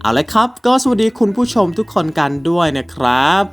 เอาลยครับ ก็สวัสดีคุณผู้ชมทุกคนกันด้วยนะครับ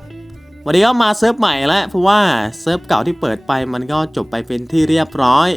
วันนี้ก็มาเซิร์ฟใหม่แล้วเพราะว่าเซิร์ฟเก่าที่เปิดไปมันก็จบไปเป็นที่เรียบร้อย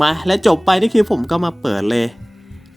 มาและจบไปนี่คือผมก็มาเปิดเลย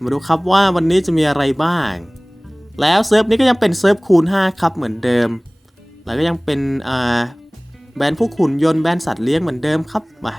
มาดูครับว่าวันนี้จะมีอะไรบ้าง แล้วเซิร์ฟนี้ก็ยังเป็นเซิร์ฟคูณ 5 ครับเหมือนเดิม แล้วก็ยังเป็นอ่าแบรนด์พวกขุนยนต์แบรนด์สัตว์เลี้ยงเหมือนเดิมครับมา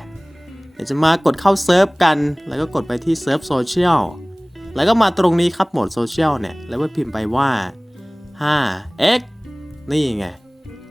เดี๋ยวจะมากดเข้าเซิร์ฟกัน แล้วก็กดไปที่เซิร์ฟโซเชียล แล้วก็มาตรงนี้ครับโหมดโซเชียลเนี่ย แล้วก็พิมพ์ไปว่า 5x นี่ไง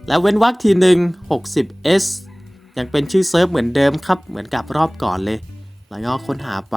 แล้วเว้นวรรคทีหนึ่ง 60s ยังเป็นชื่อเซิร์ฟเหมือนเดิมครับ เหมือนกับรอบก่อนเลย แล้วก็ค้นหาไป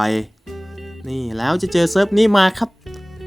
นี่แล้วจะเจอเซิร์ฟนี้มาครับ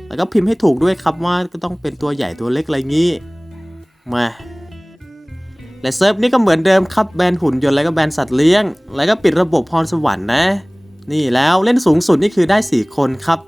แล้วก็พิมพ์ให้ถูกด้วยครับว่าก็ต้องเป็นตัวใหญ่ตัวเล็กอะไรงี้ มาและเซิร์ฟนี้ก็เหมือนเดิมครับแบนหุ่นยนต์แล้วก็แบนสัตว์เลี้ยง แล้วก็ปิดระบบพรสวรรค์นะ นี่แล้วเล่นสูงสุดนี่คือได้ 4 คนครับ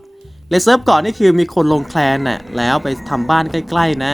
แลเซิร์ฟก่อนนี่คือมีคนลงแคลนน่ะแล้วไปทำบ้านใกล้ๆนะ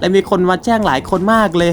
และมีคนมาแจ้งหลายคนมากเลย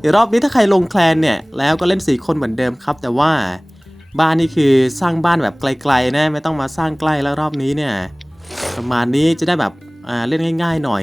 เดี๋ยวรอบนี้ถ้าใครลงแคลนเนี่ยแล้วก็เล่น4คนเหมือนเดิมครับ แต่ว่าบ้านนี่คือสร้างบ้านแบบไกลๆนะไม่ต้องมาสร้างใกล้แล้วรอบนี้เนี่ยประมาณนี้จะได้แบบเล่นง่าย ๆ หน่อย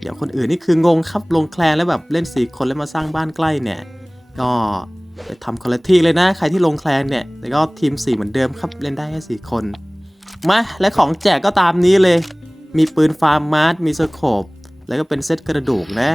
เดี๋ยวคนอื่นนี่คืองงครับลงแคลนแล้วแบบเล่นสี่คนแล้วมาสร้างบ้านใกล้เนี่ยก็ไปทำคอลเลทีเลยนะ ใครที่ลงแคลนเนี่ยแต่ก็ทีม4เหมือนเดิมครับเล่นได้แค่สี่คน มาและของแจกก็ตามนี้เลย มีปืนฟาร์มมาร์ทมีสโคปแล้วก็เป็นเซตกระดูกนะ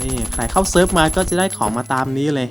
นี่ใครเข้าเซิร์ฟมาก็จะได้ของมาตามนี้เลย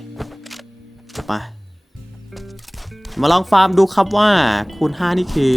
ไปมาลองฟาร์มดูครับว่าคูณ5นี่คือ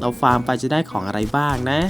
เราฟาร์มไปจะได้ของอะไรบ้างนะ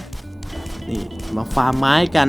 นี่มาฟาร์มไม้กัน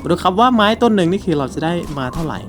มาดูครับว่าไม้ต้นหนึ่งนี่คือเราจะได้มาเท่าไหร่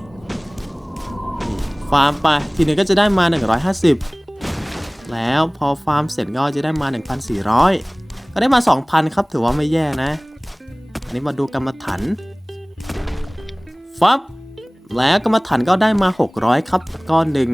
ฟาร์มไปทีนึงก็จะได้มา 150 แล้ว พอฟาร์มเสร็จก็จะได้มา 1,400 ก็ได้มา 2,000 ครับ ถือว่าไม่แย่นะ อันนี้มาดูกรรมฐานฟับแล้วกรรมฐานก็ได้มา 600 ครับก้อนหนึ่ง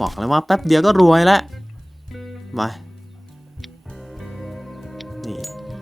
บอกเลยว่าแป๊บเดียวก็รวยแล้วมานี่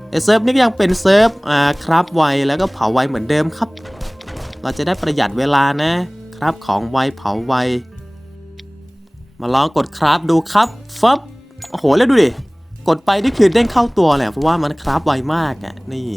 ไอเซิร์ฟนี่ก็ยังเป็นเซิร์ฟอ่าครับไวแล้วก็เผาไวเหมือนเดิมครับ เราจะได้ประหยัดเวลานะครับของไวเผาไว มาลองกดครับดูครับฟับโอ้โหแล้วดูดิ กดไปนี่คือเด้งเข้าตัวแหละเพราะว่ามันครับไวมากอะนี่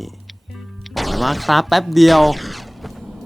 บอกเลยว่าครับแป๊บเดียว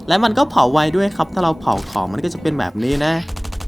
และมันก็เผาไวด้วยครับ ถ้าเราเผาของมันก็จะเป็นแบบนี้นะ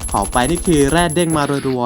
เผาไปนี่คือแร่เด้งมารัว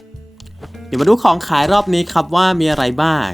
ๆเดี๋ยวมาดูของขายรอบนี้ครับว่ามีอะไรบ้าง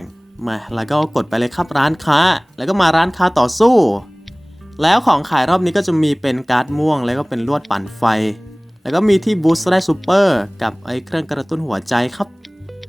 มาแล้วก็กดไปเลยครับร้านค้า แล้วก็มาร้านค้าต่อสู้ แล้วของขายรอบนี้ก็จะมีเป็นการ์ดม่วง แล้วก็เป็นลวดปั่นไฟ แล้วก็มีที่บูสต์ได้ซูเปอร์กับไอ้เครื่องกระตุ้นหัวใจครับ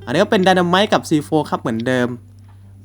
อันนี้ก็เป็นไดนาไมต์กับ C4 ครับเหมือนเดิม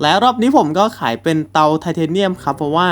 แล้วรอบนี้ผมก็ขายเป็นเตาไทเทเนียมครับเพราะว่า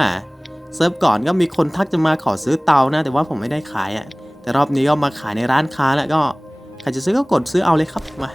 เซิร์ฟก่อนก็มีคนทักจะมาขอซื้อเตานะ แต่ว่าผมไม่ได้ขายอะ่ะ แต่รอบนี้ก็มาขายในร้านค้าแล้วก็ใครจะซื้อก็กดซื้อเอาเลยครับมา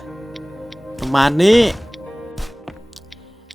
ประมาณนี้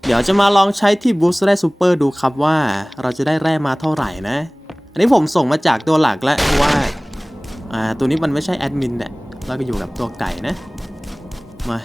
เดี๋ยวจะมาลองใช้ที่บูสต์ได้ซูเปอร์ดูครับว่าเราจะได้แร่มาเท่าไหร่นะ อันนี้ผมส่งมาจากตัวหลักแล้วเพราะว่า อ่าตัวนี้มันไม่ใช่แอดมินเนี่ยเราก็อยู่กับตัวไก่นะมา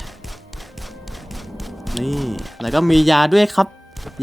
นี่แล้วก็มียาด้วยครับ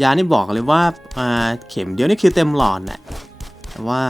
ยานี่บอกเลยว่าอ่าเข็มเดียวนี่คือเต็มหลอดน่ะแต่ว่า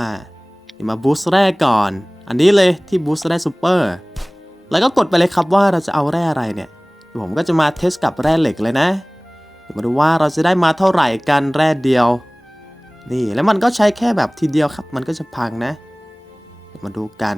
มาบูสต์แร่ก่อน อันนี้เลยที่บูสต์ได้ซูเปอร์แล้วก็กดไปเลยครับว่าเราจะเอาแร่อะไรเนี่ยผมก็จะมาเทสกับแร่เหล็กเลยนะเดี๋ยวมาดูว่าเราจะได้มาเท่าไหร่กันแร่เดียว นี่แล้วมันก็ใช้แค่แบบทีเดียวครับ มันก็จะพังนะ มาดูกัน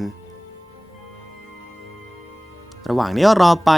ระหว่างนี้รอไป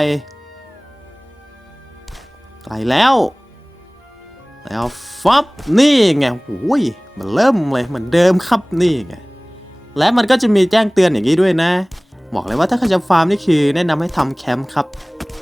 ไกลแล้ว แล้วฟับนี่ไงโอ้ยมันเริ่มเลยเหมือนเดิมครับนี่ไงและมันก็จะมีแจ้งเตือนอย่างนี้ด้วยนะ บอกเลยว่าถ้าใครจะฟาร์มนี่คือแนะนำให้ทำแคมป์ครับ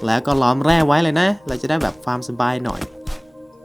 แล้วก็ล้อมแร่ไว้เลยนะ เราจะได้แบบฟาร์มสบายหน่อย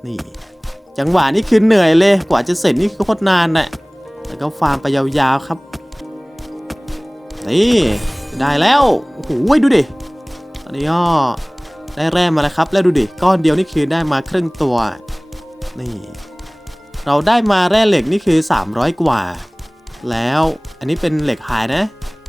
นี่ จังหวะนี้คือเหนื่อยเลย กว่าจะเสร็จนี่คือโคตรนานนะ่ะแล้วก็ฟาร์มไปยาวๆครับ นี่ได้แล้วโอ้โหดูดิตอนนี้ก็ได้แร่มาแล้วครับ แล้วดูดิก้อนเดียวนี่คือได้มาครึ่งตัวนี่ เราได้มาแร่เหล็กนี่คือ 300 กว่า แล้วอันนี้เป็นเหล็กหายนะ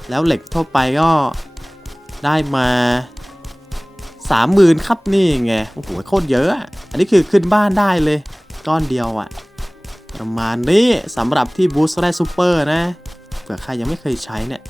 แล้วเหล็กทั่วไปก็ได้มาสามหมื่นครับนี่ไงโอ้โหโคตรเยอะอะอันนี้คือขึ้นบ้านได้เลยก้อนเดียวอะประมาณนี้สำหรับที่บูสต์ได้ซูเปอร์นะเผื่อใครยังไม่เคยใช้เนี่ย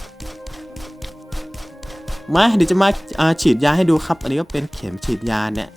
มาเดี๋ยวจะมาาฉีดยาให้ดูครับ อันนี้ก็เป็นเข็มฉีดยาเนี่ย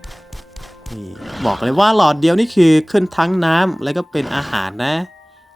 นี่บอกเลยว่าหลอดเดียวนี่คือขึ้นทั้งน้ำแล้วก็เป็นอาหารนะ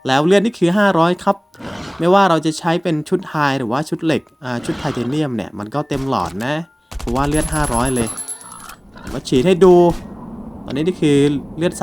แล้วเลือดนี่คือ 500 ครับ ไม่ว่าเราจะใช้เป็นชุดไฮหรือว่าชุดเหล็กอ่าชุดไทเทเนียมเนี่ยมันก็เต็มหลอดนะเพราะว่าเลือด 500 เลยมาฉีดให้ดู ตอนนี้นี่คือเลือด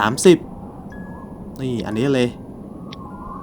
30 นี่อันนี้เลย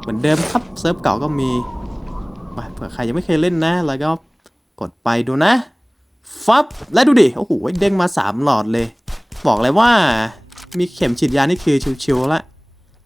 เหมือนเดิมครับเซิร์ฟเก่าก็มีมาเผื่อใครยังไม่เคยเล่นนะ แล้วก็ กดไปดูนะ ฟับ และดูดิ โอ้โห เด้งมา 3 หลอดเลย บอกเลยว่ามีเข็มฉีดยานี่คือชิวๆละ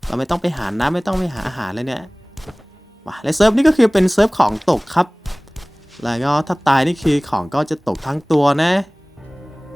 เราไม่ต้องไปหาน้ำไม่ต้องไปหาอาหารเลยเนี่ยมาและเซิร์ฟนี่ก็คือเป็นเซิร์ฟของตกครับ แล้วก็ถ้าตายนี่คือของก็จะตกทั้งตัวนะ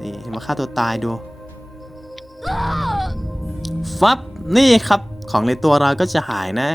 นี่มาฆ่าตัวตายดู ฟับ นี่ครับ ของในตัวเราก็จะหายนะ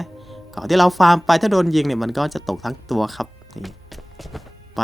ของที่เราฟาร์มไปถ้าโดนยิงเนี่ยมันก็จะตกทั้งตัวครับ นี่ ไป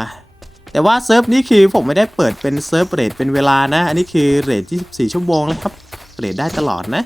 แต่ว่าเซิร์ฟนี้คือผมไม่ได้เปิดเป็นเซิร์ฟเรทเป็นเวลานะ อันนี้คือเรท24 ชั่วโมงแล้วครับ เรทได้ตลอดนะ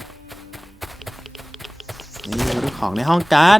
นี่มาดูของในห้องการ์ด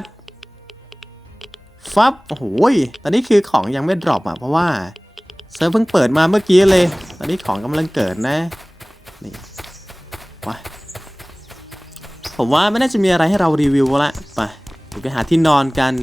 ฟับ โอ้โหตอนนี้คือของยังไม่ดรอปอะ เพราะว่าเซิร์ฟเพิ่งเปิดมาเมื่อกี้เลย ตอนนี้ของกำลังเกิดนะ นี่ไปผมว่าไม่น่าจะมีอะไรให้เรารีวิวละ ไปไปหาที่นอนกัน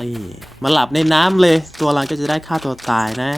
นี่มาหลับในน้ำเลย ตัวเราก็จะได้ฆ่าตัวตายนะ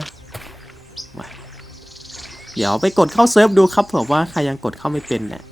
เดี๋ยวไปกดเข้าเซิร์ฟดูครับเผื่อว่าใครยังกดเข้าไม่เป็นเนี่ย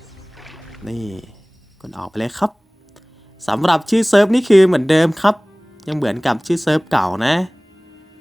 นี่กดออกไปเลยครับสำหรับชื่อเซิร์ฟนี่คือเหมือนเดิมครับ ยังเหมือนกับชื่อเซิร์ฟเก่านะ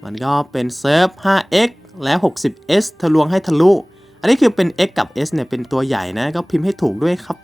มันก็เป็นเซิร์ฟ 5x และ 60s ทะลวงให้ทะลุ อันนี้คือเป็น x กับ s เนี่ยเป็นตัวใหญ่นะ ก็พิมพ์ให้ถูกด้วยครับ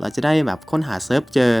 เราจะได้แบบค้นหาเซิร์ฟเจอ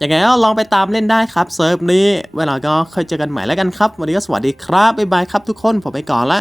ย่างไงก็ลองไปตามเล่นได้ครับเซิร์ฟนี้เวลาก็เคยเจอกันใหม่แล้วกันครับ วันนี้ก็สวัสดีครับบ๊ายบายครับทุกคนผมไปก่อนละ